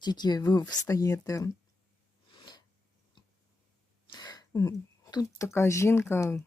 тільки ви встаєте. Тут така жінка,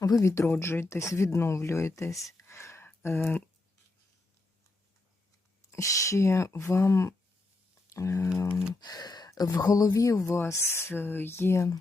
ви відроджуєтесь, відновлюєтесь. Е, Ще вам е, в голові у вас е, є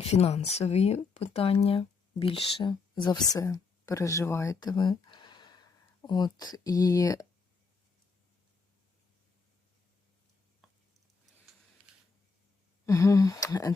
фінансові питання більше за все переживаєте ви. От і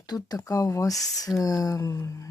Тут така у вас, е,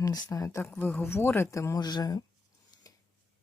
не знаю, так ви говорите, може,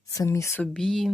самі собі,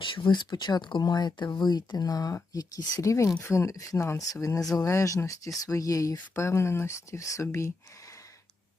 що ви спочатку маєте вийти на якийсь рівень фін- фінансової незалежності своєї, впевненості в собі,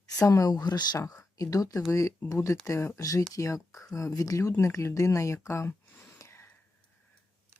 саме у грошах. І доти ви будете жити як е, відлюдник, людина, яка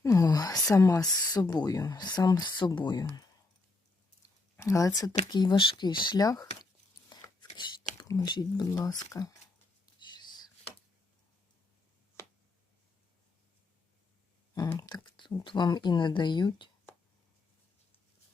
ну, сама з собою, сам з собою. Але це такий важкий шлях. Скажіть, допоможіть, будь ласка. Так тут вам і не дають.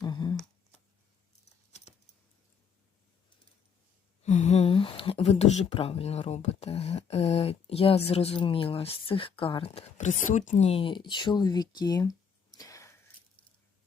Угу. Угу. Ви дуже правильно робите. Е, я зрозуміла з цих карт присутні чоловіки,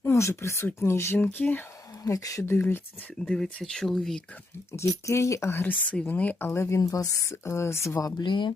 ну, може, присутні жінки, якщо дивиться, дивиться чоловік, який агресивний, але він вас е, зваблює, е,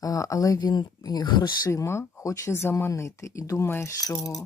але він грошима хоче заманити і думає, що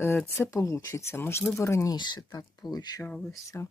е, це вийде. Можливо, раніше так получалося.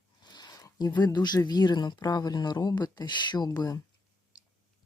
І ви дуже вірно, правильно робите, щоб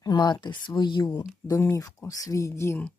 мати свою домівку, свій дім.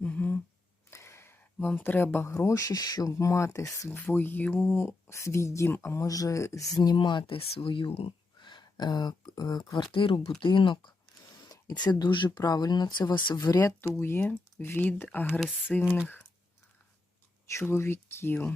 Угу. Вам треба гроші, щоб мати свою, свій дім, а може знімати свою е, е, квартиру, будинок. І це дуже правильно. Це вас врятує від агресивних чоловіків.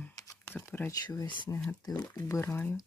Заперечу весь негатив, убираю.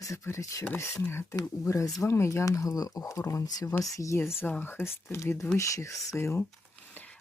Заперечу весь негатив. Убираю з вами, янголи-охоронці. У вас є захист від вищих сил.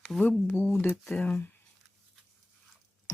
Ви будете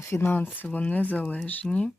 фінансово незалежні,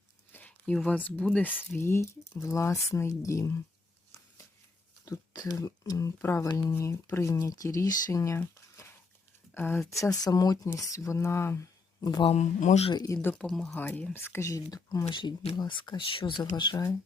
і у вас буде свій власний дім. Тут правильні прийняті рішення. Е, Ця самотність, вона вам може і допомагає. Скажіть, допоможіть, будь ласка, що заважає?